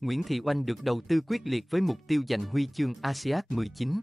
Nguyễn Thị Oanh được đầu tư quyết liệt với mục tiêu giành huy chương ASEAN 19.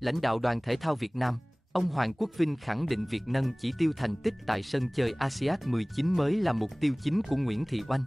Lãnh đạo đoàn thể thao Việt Nam, ông Hoàng Quốc Vinh khẳng định việc nâng chỉ tiêu thành tích tại sân chơi ASEAN 19 mới là mục tiêu chính của Nguyễn Thị Oanh.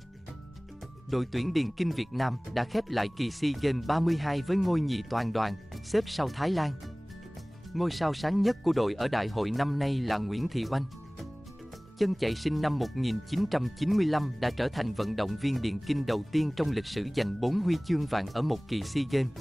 Đội tuyển điền kinh Việt Nam đã khép lại kỳ SEA Games 32 với ngôi nhì toàn đoàn, xếp sau Thái Lan. Ngôi sao sáng nhất của đội ở đại hội năm nay là Nguyễn Thị Oanh. Chân chạy sinh năm 1995 đã trở thành vận động viên điền kinh đầu tiên trong lịch sử giành 4 huy chương vàng ở một kỳ SEA Games.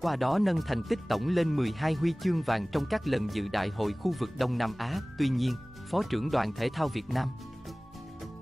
Qua đó nâng thành tích tổng lên 12 huy chương vàng trong các lần dự đại hội khu vực Đông Nam Á. Tuy nhiên, Phó trưởng đoàn thể thao Việt Nam,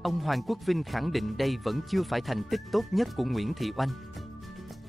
ông Hoàng Quốc Vinh khẳng định đây vẫn chưa phải thành tích tốt nhất của Nguyễn Thị Oanh.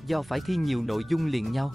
Do phải thi nhiều nội dung liền nhau,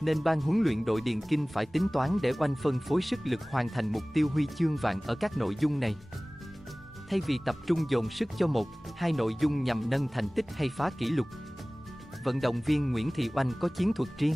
nên ban huấn luyện đội Điền Kinh phải tính toán để Oanh phân phối sức lực hoàn thành mục tiêu huy chương vàng ở các nội dung này. Thay vì tập trung dồn sức cho một, hai nội dung nhằm nâng thành tích hay phá kỷ lục, vận động viên Nguyễn Thị Oanh có chiến thuật riêng.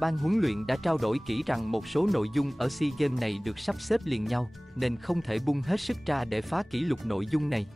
Ban huấn luyện đã trao đổi kỹ rằng một số nội dung ở SEA Games này được sắp xếp liền nhau, nên không thể bung hết sức ra để phá kỷ lục nội dung này.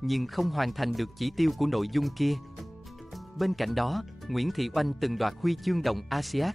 Nhưng không hoàn thành được chỉ tiêu của nội dung kia. Bên cạnh đó, Nguyễn Thị Oanh từng đoạt huy chương đồng ASEAN.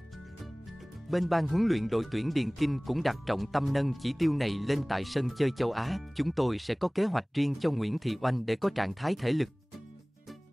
Bên ban huấn luyện đội tuyển Điền Kinh cũng đặt trọng tâm nâng chỉ tiêu này lên tại sân chơi châu Á. Chúng tôi sẽ có kế hoạch riêng cho Nguyễn Thị Oanh để có trạng thái thể lực.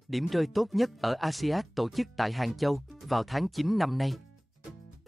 Điểm rơi tốt nhất ở ASEAN tổ chức tại Hàng Châu vào tháng 9 năm nay.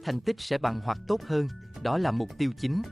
Thành tích sẽ bằng hoặc tốt hơn, đó là mục tiêu chính.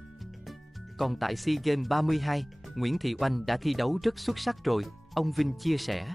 Còn tại SEA Games 32, Nguyễn Thị Oanh đã thi đấu rất xuất sắc rồi, ông Vinh chia sẻ.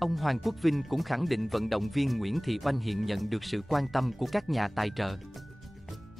Ông Hoàng Quốc Vinh cũng khẳng định vận động viên Nguyễn Thị Oanh hiện nhận được sự quan tâm của các nhà tài trợ.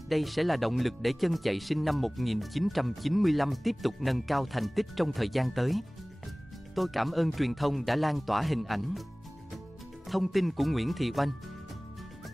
Đây sẽ là động lực để chân chạy sinh năm 1995 tiếp tục nâng cao thành tích trong thời gian tới. Tôi cảm ơn truyền thông đã lan tỏa hình ảnh. Thông tin của Nguyễn Thị Oanh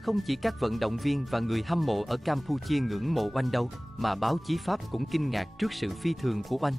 Không chỉ các vận động viên và người hâm mộ ở Campuchia ngưỡng mộ Oanh đâu, mà báo chí Pháp cũng kinh ngạc trước sự phi thường của Oanh.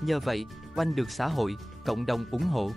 Nhờ vậy, Oanh được xã hội, cộng đồng ủng hộ.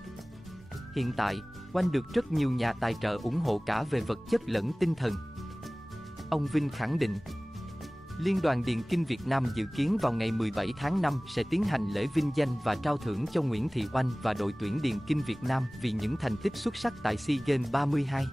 Hiện tại, Oanh được rất nhiều nhà tài trợ ủng hộ cả về vật chất lẫn tinh thần. Ông Vinh khẳng định, Liên đoàn Điền Kinh Việt Nam dự kiến vào ngày 17 tháng 5 sẽ tiến hành lễ vinh danh và trao thưởng cho Nguyễn Thị Oanh và đội tuyển Điền Kinh Việt Nam vì những thành tích xuất sắc tại SEA Games 32.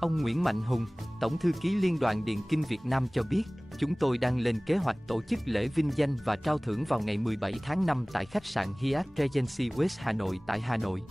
Ông Nguyễn Mạnh Hùng, Tổng thư ký Liên đoàn Điền Kinh Việt Nam cho biết, chúng tôi đang lên kế hoạch tổ chức lễ vinh danh và trao thưởng vào ngày 17 tháng 5 tại khách sạn Hyatt Regency West Hà Nội tại Hà Nội.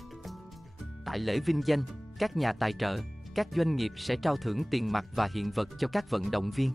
Tại lễ vinh danh, các nhà tài trợ, các doanh nghiệp sẽ trao thưởng tiền mặt và hiện vật cho các vận động viên.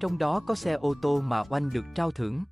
Trong đó có xe ô tô mà Oanh được trao thưởng.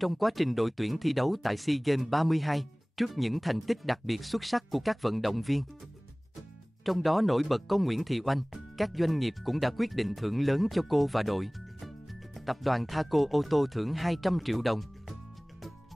Trong quá trình đội tuyển thi đấu tại SEA Games 32, trước những thành tích đặc biệt xuất sắc của các vận động viên. Trong đó nổi bật có Nguyễn Thị Oanh, các doanh nghiệp cũng đã quyết định thưởng lớn cho cô và đội. Tập đoàn Thaco ô tô thưởng 200 triệu đồng.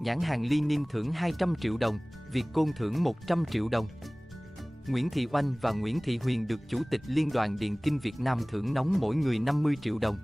Nhãn hàng Lenin thưởng 200 triệu đồng, Việt Côn thưởng 100 triệu đồng. Nguyễn Thị Oanh và Nguyễn Thị Huyền được Chủ tịch Liên đoàn Điền Kinh Việt Nam thưởng nóng mỗi người 50 triệu đồng.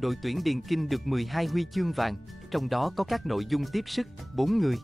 Đội tuyển Điền Kinh được 12 huy chương vàng, trong đó có các nội dung tiếp sức, 4 người.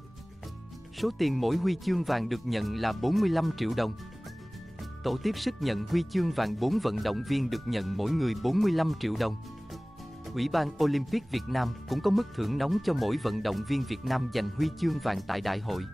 Số tiền mỗi huy chương vàng được nhận là 45 triệu đồng. Tổ tiếp sức nhận huy chương vàng 4 vận động viên được nhận mỗi người 45 triệu đồng. Ủy ban Olympic Việt Nam cũng có mức thưởng nóng cho mỗi vận động viên Việt Nam giành huy chương vàng tại đại hội.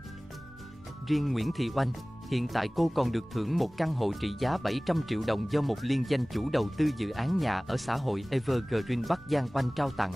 Riêng Nguyễn Thị Oanh, hiện tại cô còn được thưởng một căn hộ trị giá 700 triệu đồng do một liên danh chủ đầu tư dự án nhà ở xã hội Evergreen Bắc Giang Oanh trao tặng.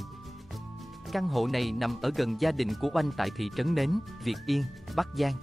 Căn hộ này nằm ở gần gia đình của Oanh tại thị trấn Nến, Việt Yên, Bắc Giang.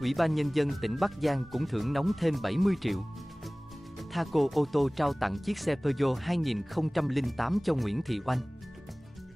Ủy ban Nhân dân tỉnh Bắc Giang cũng thưởng nóng thêm 70 triệu. Thaco ô tô trao tặng chiếc xe Peugeot 2008 cho Nguyễn Thị Oanh.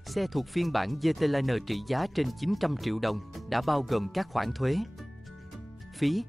Xe thuộc phiên bản GT Liner trị giá trên 900 triệu đồng, đã bao gồm các khoản thuế, phí,